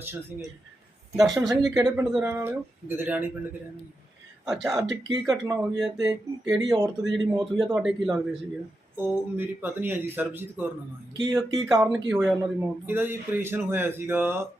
ਦਰਸ਼ਨ ਸਿੰਘ ਹੈ ਜੀ। ਦਰਸ਼ਨ ਸਿੰਘ ਜੀ ਕਿਹੜੇ ਪਿੰਡ ਦੇ ਰਹਿਣ ਵਾਲੇ ਹੋ? ਗਦੜਿਆਣੀ ਪਿੰਡ ਦੇ ਰਹਿਣ ਵਾਲੇ। ਅੱਛਾ ਅੱਜ ਕੀ ਘਟਨਾ ਹੋਈ ਹੈ ਤੇ ਕਿਹੜੀ ਔਰਤ ਦੀ ਜਿਹੜੀ ਮੌਤ ਹੋਈ ਹੈ ਤੁਹਾਡੇ ਕੀ ਲੱਗਦੇ ਸੀਗੇ? ਉਹ ਮੇਰੀ ਪਤਨੀ ਹੈ ਜੀ ਸਰਬਜੀਤ ਕੌਰ ਨਾਮ ਹੈ। ਕੀ ਕੀ ਕਾਰਨ ਕੀ ਹੋਇਆ ਉਹਨਾਂ ਦੀ ਮੌਤ ਦਾ? ਇਹਦਾ ਜੀ ਆਪਰੇਸ਼ਨ ਹੋਇਆ ਸੀਗਾ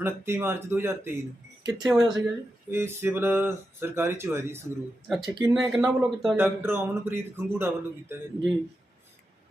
29 ਮਾਰਚ 2023 ਨੂੰ। ਕਿੱਥੇ ਹੋਇਆ ਸੀਗਾ ਜੀ? ਇਹ ਸਿਵਲ ਸਰਕਾਰੀ ਚ ਹੋਇਆ ਜੀ ਸੰਗਰੂਰ। ਅੱਛਾ ਕਿੰਨੇ ਕਿੰਨਾ ਵੱਲੋਂ ਕੀਤਾ ਜੀ ਡਾਕਟਰ ਅਮਨਪ੍ਰੀਤ ਖੰਗੂੜਾ ਵੱਲੋਂ ਕੀਤਾ ਗਿਆ ਜੀ। ਜੀ।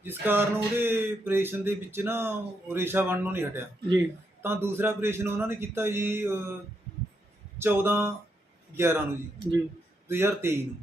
ਜਿਸ ਕਾਰਨ ਉਹਦੇ ਆਪਰੇਸ਼ਨ ਦੇ ਵਿੱਚ ਨਾ ਰੇਸ਼ਾ ਬਣਨ ਨੂੰ ਨਹੀਂ ਹਟਿਆ। ਜੀ। ਤਾਂ ਦੂਸਰਾ ਆਪਰੇਸ਼ਨ ਉਹਨਾਂ ਨੇ ਕੀਤਾ ਜੀ ਅਹ, 14 11 ਨੂੰ ਜੀ। ਜੀ। 2023 ਨੂੰ।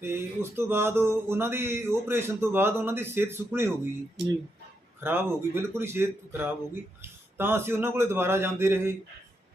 ਤੇ ਉਸ ਤੋਂ ਬਾਅਦ ਉਹਨਾਂ ਦੀ ਆਪਰੇਸ਼ਨ ਤੋਂ ਬਾਅਦ ਉਹਨਾਂ ਦੀ ਸਿਹਤ ਸੁੱਕਣੀ ਹੋ ਗਈ ਜੀ। ਜੀ। ਖਰਾਬ ਹੋ ਗਈ ਬਿਲਕੁਲ ਹੀ ਸਿਹਤ ਖਰਾਬ ਹੋ ਗਈ। ਤਾਂ ਅਸੀਂ ਉਹਨਾਂ ਕੋਲੇ ਦੁਬਾਰਾ ਜਾਂਦੇ ਰਹੇ।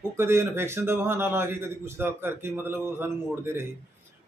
ਉਹ ਕਦੇ ਇਨਫੈਕਸ਼ਨ ਦਾ ਬਹਾਨਾ ਲਾ ਕੇ ਕਦੇ ਕੁਛ ਦਾ ਕਰਕੇ ਮਤਲਬ ਉਹ ਸਾਨੂੰ ਮੋੜਦੇ ਰਹੇ।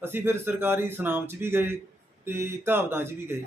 ਅਸੀਂ ਫਿਰ ਸਰਕਾਰੀ ਸਨਾਮ 'ਚ ਵੀ ਗਏ ਤੇ ਘਾਵਦਾਂ 'ਚ ਵੀ ਗਏ।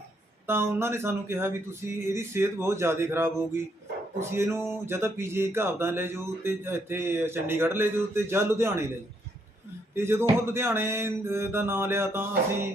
ਤਾਂ ਉਹਨਾਂ ਨੇ ਸਾਨੂੰ ਕਿਹਾ ਵੀ ਤੁਸੀਂ ਇਹਦੀ ਸਿਹਤ ਬਹੁਤ ਜ਼ਿਆਦਾ ਖਰਾਬ ਹੋ ਗਈ। ਤੁਸੀਂ ਇਹਨੂੰ ਜਾਂ ਤਾਂ ਪੀਜੀ ਘਾਵਦਾਂ ਲੈ ਜਾਓ ਤੇ ਜਾਂ ਇੱਥੇ ਚੰਡੀਗੜ੍ਹ ਲੈ ਜਾਓ ਤੇ ਜਾਂ ਲੁਧਿਆਣੇ ਲੈ ਜਾਓ। ਤੇ ਜਦੋਂ ਉਹ ਲੁਧਿਆਣੇ ਦਾ ਨਾਂ ਲਿਆ ਤਾਂ ਅਸੀਂ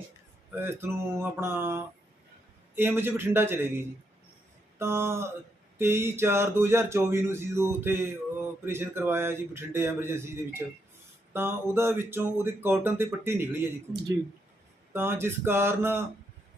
ਇਸ ਨੂੰ ਆਪਣਾ ਏਮਜ ਬਠਿੰਡਾ ਚਲੇ ਗਏ ਜੀ। ਤਾਂ 23 4 2024 ਨੂੰ ਸੀ ਜਦੋਂ ਉੱਥੇ ਆਪਰੇਸ਼ਨ ਕਰਵਾਇਆ ਜੀ ਬਠਿੰਡੇ ਐਮਰਜੈਂਸੀ ਦੇ ਵਿੱਚ ਤਾਂ ਉਹਦਾ ਵਿੱਚੋਂ ਉਹਦੀ ਕਾਟਨ ਤੇ ਪੱਟੀ ਨਿਕਲੀ ਹੈ ਜੀ ਜੀ। ਤਾਂ ਜਿਸ ਕਾਰਨ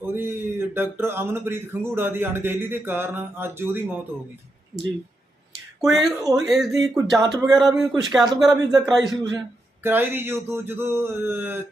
ਉਹਦੀ ਡਾਕਟਰ ਅਮਨਪ੍ਰੀਤ ਖੰਗੂੜਾ ਦੀ ਅਣਗਹਿਲੀ ਦੇ ਕਾਰਨ ਅੱਜ ਉਹਦੀ ਮੌਤ ਹੋ ਗਈ ਜੀ। ਕੋਈ ਇਸ ਦੀ ਕੋਈ ਜਾਂਚ ਵਗੈਰਾ ਵੀ ਕੋਈ ਸ਼ਿਕਾਇਤ ਵਗੈਰਾ ਵੀ ਕਰਾਈ ਸੀ ਤੁਸੀਂ? ਕਿਰਾਏ ਦੀ ਜਦੋਂ ਜਦੋਂ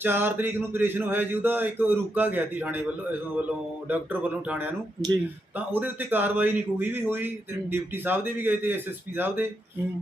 4 ਤਰੀਕ ਨੂੰ ਆਪਰੇਸ਼ਨ ਹੋਇਆ ਜੀ ਉਹਦਾ ਇੱਕ ਰੁਕਾ ਗਿਆ ਸੀ ਥਾਣੇ ਵੱਲੋਂ ਇਸ ਵੱਲੋਂ ਡਾਕਟਰ ਵੱਲੋਂ ਥਾਣਿਆਂ ਨੂੰ। ਜੀ। ਤਾਂ ਉਹਦੇ ਉੱਤੇ ਕਾਰਵਾਈ ਨਹੀਂ ਕੋਈ ਵੀ ਹੋਈ ਤੇ। ਡਿਪਟੀ ਸਾਹਿਬ ਦੇ ਵੀ ਗਏ ਤੇ ਐਸਐਸਪੀ ਸਾਹਿਬ ਦੇ।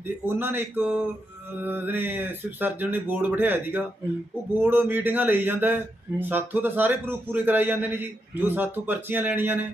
ਤੇ ਉਹਨਾਂ ਨੇ ਇੱਕ ਨੇ ਸਿਵ ਸਰਜਨ ਨੇ ਬੋਰਡ ਬਿਠਾਇਆ ਸੀਗਾ ਉਹ ਬੋਰਡ ਮੀਟਿੰਗਾਂ ਲਈ ਜਾਂਦਾ ਹੈ। ਸਾਥੋਂ ਤਾਂ ਸਾਰੇ ਪ੍ਰੂਫ ਪੂਰੇ ਕਰਾਈ ਜਾਂਦੇ ਨੇ ਜੀ ਜੋ। ਸਾਥੋਂ ਪਰਚੀਆਂ ਲੈਣੀਆਂ ਨੇ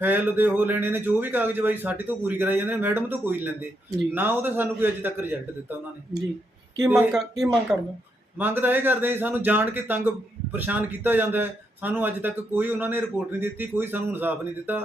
ਫਾਈਲ ਦੇ ਉਹ ਲੈਣੇ ਨੇ ਜੋ ਵੀ ਕਾਗਜ਼ ਬਾਈ ਸਾਡੀ ਤੋਂ ਪੂਰੀ ਕਰਾਈ ਜਾਂਦੇ ਨੇ ਮੈਡਮ ਤੋਂ ਕੋਈ ਲੈਂਦੇ। ਨਾ ਉਹਦੇ ਸਾਨੂੰ ਕੋਈ ਅੱਜ ਤੱਕ ਰਿਜ਼ਲਟ ਦਿੱਤਾ ਉਹਨਾਂ ਨੇ। ਜੀ। ਕੀ ਮੰਗ ਕੀ ਮੰਗ ਕਰਦੇ? ਹੋ? ਮੰਗ ਤਾਂ ਇਹ ਕਰਦੇ ਸਾਨੂੰ ਜਾਣ ਕੇ ਤੰਗ ਪਰੇਸ਼ਾਨ ਕੀਤਾ ਜਾਂਦਾ ਹੈ। ਸਾਨੂੰ ਅੱਜ ਤੱਕ ਕੋਈ ਉਹਨਾਂ ਨੇ ਰਿਪੋਰਟ ਨਹੀਂ ਦਿੱਤੀ ਕੋਈ ਸਾਨੂੰ ਇਨਸਾਫ ਨਹੀਂ ਦਿੱਤਾ।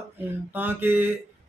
ਤਾਂ ਕਿ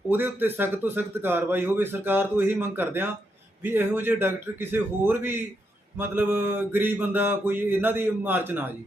ਉਹਦੇ ਉੱਤੇ ਸਖਤ ਤੋਂ ਸਖਤ ਕਾਰਵਾਈ ਹੋਵੇ। ਸਰਕਾਰ ਤੋਂ ਇਹੀ ਮੰਗ ਕਰਦੇ ਹਾਂ ਵੀ ਇਹੋ ਜਿਹੇ ਡਾਕਟਰ ਕਿਸੇ ਹੋਰ ਵੀ ਮਤਲਬ ਗਰੀਬ ਬੰਦਾ ਕੋਈ ਇਹਨਾਂ ਦੀ ਮਾਰਚ ਨਾ ਜੀ।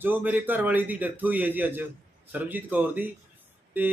ਜੋ ਮੇਰੇ ਘਰ ਵਾਲੀ ਦੀ ਡੈਥ ਹੋਈ ਹੈ ਜੀ ਅੱਜ, ਸਰਬਜੀਤ ਕੌਰ ਦੀ, ਤੇ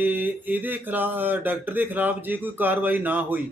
ਇਹਦੇ ਖਿਲਾਫ ਡਾਕਟਰ ਦੇ ਖਿਲਾਫ ਜੇ ਕੋਈ ਕਾਰਵਾਈ ਨਾ ਹੋਈ,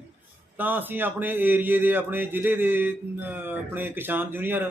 ਤਾਂ ਅਸੀਂ ਆਪਣੇ ਏਰੀਏ ਦੇ, ਆਪਣੇ ਜ਼ਿਲ੍ਹੇ ਦੇ ਆਪਣੇ ਕਿਸਾਨ ਜੂਨੀਅਰ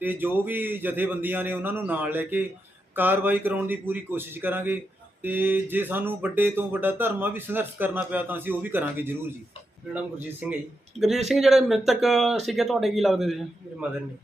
ਤੇ ਜੋ ਵੀ ਜਥੇਬੰਦੀਆਂ ਨੇ ਉਹਨਾਂ ਨੂੰ ਨਾਲ ਲੈ ਕੇ ਕਾਰਵਾਈ ਕਰਾਉਣ ਦੀ ਪੂਰੀ ਕੋਸ਼ਿਸ਼ ਕਰਾਂਗੇ ਤੇ ਜੇ ਸਾਨੂੰ ਵੱਡੇ ਤੋਂ ਵੱਡਾ ਧਰਮਾਂ ਵੀ ਸੰਘਰਸ਼ ਕਰਨਾ ਪਿਆ ਤਾਂ ਅਸੀਂ ਉਹ ਵੀ ਕਰਾਂਗੇ ਜ਼ਰੂਰ ਜੀ। ਮੇਰਾ ਨਾਮ ਗੁਰਜੀਤ ਸਿੰਘ ਹੈ ਜੀ। ਗੁਰਜੀਤ ਸਿੰਘ ਜਿਹੜੇ ਮ੍ਰਿਤਕ ਸੀਗੇ ਤੁਹਾਡੇ ਕੀ ਲੱਗਦੇ ਸੀ? ਮੇਰੇ ਮਦਰ ਨੇ।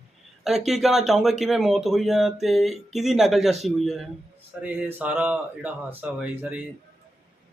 ਅੱਛਾ ਕੀ ਕਹਿਣਾ ਚਾਹੋਗੇ? ਕਿਵੇਂ ਮੌਤ ਹੋਈ ਹੈ ਤੇ ਕਿਹਦੀ ਨਕਲ ਜੱਸੀ ਹੋਈ ਹੈ? ਸਰ ਇਹ ਸਾਰਾ ਜਿਹੜਾ ਹਾਦਸਾ ਹੋਇਆ ਜੀ ਸਰ ਇਹ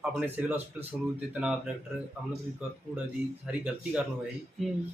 ਆਪਣੇ ਸਿਵਲ ਹਸਪੀਟਲ ਸੰਗਰੂਰ ਦੇ ਤਨਾਤ ਡਾਕਟਰ ਅਮਨਪ੍ਰੀਤ ਕੌਰ ਘੂੜਾ ਦੀ ਸਾਰੀ ਗਲਤੀ ਕਾਰਨ ਹੋਇਆ ਜੀ।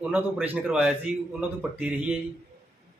ਉਹਨਾਂ ਤੋਂ ਆਪਰੇਸ਼ਨ ਕਰਵਾਇਆ ਸੀ ਉਹਨਾਂ ਤੋਂ ਪੱਟੀ ਰਹੀ ਹੈ ਜੀ।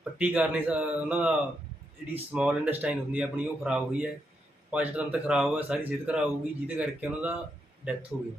ਪੱਟੀ ਕਾਰਨ ਉਹਨਾਂ ਦਾ ਜਿਹੜੀ ਸਮਾਲ ਇੰਡਸਟਾਈਨ ਹੁੰਦੀ ਹੈ ਆਪਣੀ ਉਹ ਖਰਾਬ ਹੋਈ ਹੈ। ਪੰਜ ਤੰਤ ਖਰਾਬ ਹੋਇਆ ਸਾਰੀ ਸਿਹਤ ਖਰਾਬ ਹੋ ਗਈ ਜਿਹਦੇ ਕਰਕੇ ਉਹਨਾਂ ਦਾ ਡੈਥ ਹੋ ਗਈ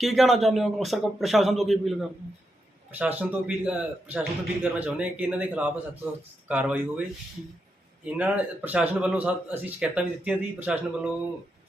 ਕੀ ਕਹਿਣਾ ਚਾਹੁੰਦੇ ਹੋ ਸਰਕਾਰ ਪ੍ਰਸ਼ਾਸਨ ਤੋਂ ਕੀ ਅਪੀਲ ਕਰਦੇ ਹੋ? ਪ੍ਰਸ਼ਾਸਨ ਤੋਂ ਅਪੀਲ ਅ, ਪ੍ਰਸ਼ਾਸਨ ਤੋਂ ਅਪੀਲ ਕਰਨਾ ਚਾਹੁੰਦੇ ਹਾਂ ਕਿ ਇਹਨਾਂ ਦੇ ਖਿਲਾਫ ਸਖਤ ਕਾਰਵਾਈ ਹੋਵੇ। ਇਹਨਾਂ ਪ੍ਰਸ਼ਾਸਨ ਵੱਲੋਂ ਸਭ ਅਸੀਂ ਸ਼ਿਕਾਇਤਾਂ ਵੀ ਦਿੱਤੀਆਂ ਸੀ ਪ੍ਰਸ਼ਾਸਨ ਵੱਲੋਂ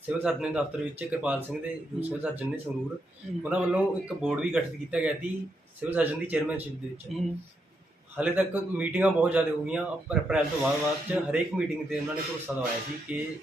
ਸਿਵਲ ਸਰਜਨ ਦੇ ਦਫ਼ਤਰ ਵਿੱਚ ਕਿਰਪਾਲ ਸਿੰਘ ਦੇ ਜੋ ਸਿਵਲ ਸਰਜਨ ਨੇ ਸੰਗਰੂਰ ਉਹਨਾਂ ਵੱਲੋਂ ਇੱਕ ਬੋਰਡ ਵੀ ਗਠਿਤ ਕੀਤਾ ਗਿਆ ਸੀ ਸਿਵਲ ਸਰਜਨ ਦੀ ਚੇਅਰਮੈਨਸ਼ਿਪ ਦੇ ਵਿੱਚ। ਹਾਲੇ ਤੱਕ ਮੀਟਿੰਗਾਂ ਬਹੁਤ ਜ਼ਿਆਦਾ ਹੋ ਗਈਆਂ ਅਪ- ਅਪ੍ਰੈਲ ਤੋਂ ਬਾਅਦ ਬਾਅਦ ਚ ਹਰੇਕ ਮੀਟਿੰਗ ਤੇ ਉਹਨਾਂ ਨੇ ਭਰੋਸਾ ਦਵਾਇਆ ਸੀ ਕਿ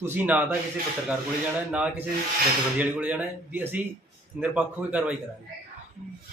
ਤੁਸੀਂ ਨਾ ਤਾਂ ਕਿਸੇ ਪੱਤਰਕਾਰ ਕੋਲੇ ਜਾਣਾ ਹੈ, ਨਾ ਕਿਸੇ ਜਥੇਬੰਦੀ ਵਾਲੇ ਕੋਲੇ ਜਾਣਾ ਹੈ, ਵੀ ਅਸੀਂ ਨਿਰਪੱਖ ਹੋ ਕੇ ਕਾਰਵਾਈ ਕਰਾਂਗੇ।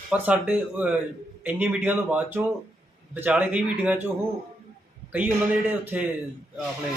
ਪਰ ਸਾਡੇ ਅਹ, ਇੰਨੀ ਮੀਟਿੰਗਾਂ ਤੋਂ ਬਾਅਦ ਚੋਂ ਵਿਚਾਲੇ ਕਈ ਮੀਟਿੰਗਾਂ 'ਚ ਉਹ ਕਈ ਉਹਨਾਂ ਦੇ ਜਿਹੜੇ ਉੱਥੇ ਆਪਣੇ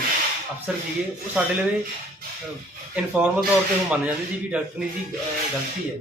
ਅਫਸਰ ਸੀਗੇ ਉਹ ਸਾਡੇ ਲਈ ਇਨਫੋਰਮਲ ਤੌਰ ਤੇ ਉਹ ਮੰਨ ਜਾਂਦੇ ਸੀ ਵੀ ਡਾਕਟਰ ਦੀ ਦੀ ਅਹ, ਗਲਤੀ ਹੈ।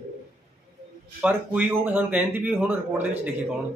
ਪਰ ਕੋਈ ਉਹ ਸਾਨੂੰ ਕਹਿੰਦੀ ਵੀ ਹੁਣ ਰਿਪੋਰਟ ਦੇ ਵਿੱਚ ਲਿਖੇ ਕੌਣ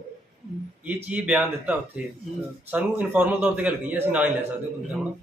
ਇਹ ਚੀਜ਼ ਬਿਆਨ ਦਿੱਤਾ ਉੱਥੇ। ਅਹ ਸਾਨੂੰ ਇਨਫੋਰਮਲ ਤੌਰ ਤੇ ਗੱਲ ਕਹੀ ਹੈ, ਅਸੀਂ ਨਾ ਹੀ ਲੈ ਸਕਦੇ ਉਹ ਬੰਦੇ ਹੁਣ।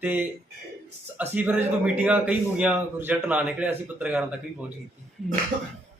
ਤੇ ਸ- ਅਸੀਂ ਫਿਰ ਜਦੋਂ ਮੀਟਿੰਗਾਂ ਕਈ ਹੋ ਗਈਆਂ ਰਿਜ਼ਲਟ ਨਾ ਨਿਕਲਿਆ ਅਸੀਂ ਪੱਤਰਕਾਰਾਂ ਤੱਕ ਵੀ ਪਹੁੰਚ ਕੀਤੀ।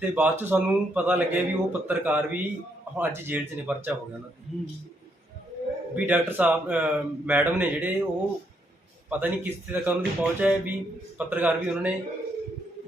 ਤੇ ਬਾਅਦ ਚ ਸਾਨੂੰ ਪਤਾ ਲੱਗਿਆ ਵੀ ਉਹ ਪੱਤਰਕਾਰ ਵੀ ਹੁਣ ਅੱਜ ਜੇਲ੍ਹ 'ਚ ਨੇ ਪਰਚਾ ਹੋ ਗਿਆ ਉਹਨਾਂ ਤੇ। ਵੀ ਡਾਕਟਰ ਸਾਹਿਬ ਅਹ, ਮੈਡਮ ਨੇ ਜਿਹੜੇ ਉਹ ਪਤਾ ਨਹੀਂ ਕਿਸ ਤੱਕ ਉਹਨਾਂ ਦੀ ਪਹੁੰਚ ਹੈ ਵੀ ਪੱਤਰਕਾਰ ਵੀ ਉਹਨਾਂ ਨੇ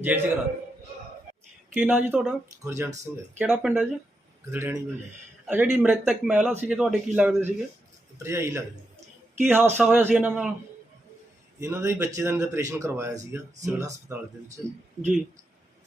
ਜੇਲ੍ਹ 'ਚ ਕਰਾ ਦਿੱਤਾ। ਕੀ ਨਾਂ ਜੀ ਤੁਹਾਡਾ? ਗੁਰਜੰਟ ਸਿੰਘ ਹੈ। ਕਿਹੜਾ ਪਿੰਡ ਹੈ ਜੀ? ਗਦੜਿਆਣੀ ਪਿੰਡ ਹੈ। ਆ ਜਿਹੜੀ ਮ੍ਰਿਤਕ ਮਹਿਲਾ ਸੀਗੇ ਤੁਹਾਡੇ ਕੀ ਲੱਗਦੇ ਸੀਗੇ? ਭਰਜਾਈ ਲੱਗਦੀ ਹੈ। ਕੀ ਹਾਦਸਾ ਹੋਇਆ ਸੀ ਇਹਨਾਂ ਨਾਲ? ਇਹਨਾਂ ਦਾ ਹੀ ਬੱਚੇ ਦਾ ਆਪਰੇਸ਼ਨ ਕਰਵਾਇਆ ਸੀਗਾ ਸਿਵਲ ਹਸਪਤਾਲ ਦੇ ਵਿੱਚ। ਜੀ।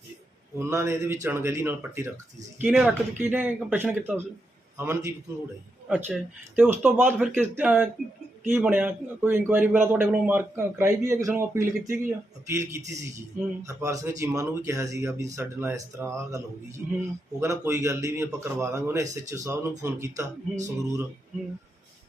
ਤੇ ਉਹਨਾਂ ਨੇ ਇਹਦੇ ਵਿੱਚ ਅਣਗਹਿਲੀ ਨਾਲ ਪੱਟੀ ਰੱਖਤੀ ਸੀ। ਕਿਹਨੇ ਰੱਖ ਕਿਹਨੇ ਕੰਪਰੇਸ਼ਨ ਕੀਤਾ ਸੀ ਅਮਨਦੀਪ ਘੰਗੂੜਾ ਜੀ। ਅੱਛਾ ਜੀ। ਤੇ ਉਸ ਤੋਂ ਬਾਅਦ ਫਿਰ ਕਿਸ ਅਹ, ਕੀ ਬਣਿਆ? ਕੋਈ ਇਨਕੁਆਇਰੀ ਵਗੈਰਾ ਤੁਹਾਡੇ ਵੱਲੋਂ ਮਾਰਕ ਕਰਾਈ ਗਈ ਹੈ? ਕਿਸੇ ਨੂੰ ਅਪੀਲ ਕੀਤੀ ਗਈ ਆ ਅਪੀਲ ਕੀਤੀ ਸੀ ਜੀ। ਹੂੰ। ਹਰਪਾਲ ਸਿੰਘ ਚੀਮਾ ਨੂੰ ਵੀ ਕਿਹਾ ਸੀਗਾ ਵੀ ਸਾਡੇ ਨਾਲ ਇਸ ਤਰ੍ਹਾਂ ਆਹ ਗੱਲ ਹੋ ਗਈ ਜੀ। ਹੂੰ। ਉਹ ਕਹਿੰਦਾ ਕੋਈ ਗੱਲ ਨਹੀਂ ਵੀ ਆਪਾਂ ਕਰਵਾ ਦਾਂਗੇ। ਉਹਨੇ ਐਸਐਚਓ ਸਾਹਿਬ ਨੂੰ ਫੋਨ ਕੀਤਾ ਹੂੰ। ਸੰਗਰੂਰ। ਹੂੰ।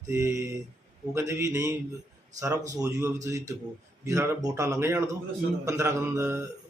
ਤੇ ਉਹ ਕਹਿੰਦੇ ਵੀ ਨਹੀਂ ਸਾਰਾ ਕੁਝ ਹੋ ਜਾਊਗਾ ਵੀ ਤੁਸੀਂ ਟਿਕੋ। ਵੀ ਸਾਡਾ ਵੋਟਾਂ ਲੰਘ ਜਾਣ ਤੋਂ। 15 ਦਿਨ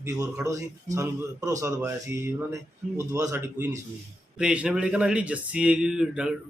ਵੀ ਹੋਰ ਖੜੋ ਸੀ। ਸਾਨੂੰ ਭਰੋਸਾ ਦਿਵਾਇਆ ਸੀ ਜੀ ਉਹਨਾਂ ਨੇ। ਉਸ ਤੋਂ ਬਾਅਦ ਸਾਡੀ ਕੋਈ ਨਹੀਂ ਸੁਣੀ। ਆਪਰੇਸ਼ਨ ਵੇਲੇ ਕਹਿੰਦਾ ਜਿਹੜੀ ਜੱਸੀ ਹੈਗੀ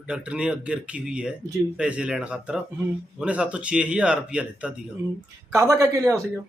ਡਾਕਟਰ ਨੇ ਅੱਗੇ ਰੱਖੀ ਹੋਈ ਹੈ ਪੈਸੇ ਲੈਣ ਖਾਤਰ। ਉਹਨੇ ਸਾਤੋਂ 6000 ਰੁਪਇਆ ਲਿੱਤਾ ਸੀਗਾ। ਹੂੰ। ਕਾਹਦਾ ਕਹਿ ਕੇ ਲਿਆ ਸੀਗਾ?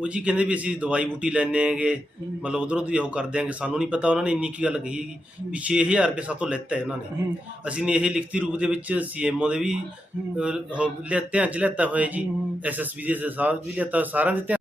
ਉਹ ਜੀ ਕਹਿੰਦੇ ਵੀ ਅਸੀਂ ਦਵਾਈ ਬੂਟੀ ਲੈਣੇ ਹੈਗੇ। ਮਤਲਬ ਉਧਰੋਂ ਦੀ ਉਹ ਕਰ ਦਿਆਂਗੇ ਸਾਨੂੰ ਨਹੀਂ ਪਤਾ ਉਹਨਾਂ ਨੇ ਇੰਨੀ ਕੀ ਗੱਲ ਕਹੀ ਹੈਗੀ ਵੀ 6000 ਰੁਪਏ ਸਾਤੋਂ ਲੈਤਾ ਹੈ ਉਹਨਾਂ ਨੇ ਅਸੀਂ ਨੇ ਇਹ ਲਿਖਤੀ ਰੂਪ ਦੇ ਵਿੱਚ ਸੀਐਮਓ ਦੇ ਵੀ। ਅਹ, ਉਹ ਲਿਆ- ਧਿਆਨ ਚ ਲੈਤਾ ਹੋਇਆ ਜੀ ਹੂੰ। ਐਸਐਸਪੀ ਦੇ ਸਾਹਿਬ ਵੀ ਲਿਆਤਾ ਸਾਰਿਆਂ ਦੇ ਧਿਆਨ